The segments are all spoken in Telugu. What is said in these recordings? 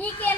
D K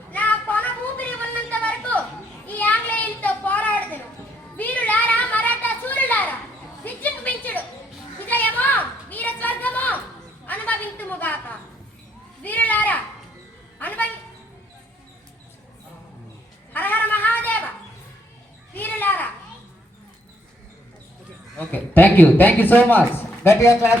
okay thank you thank you so much గట్టిగా క్లాప్స్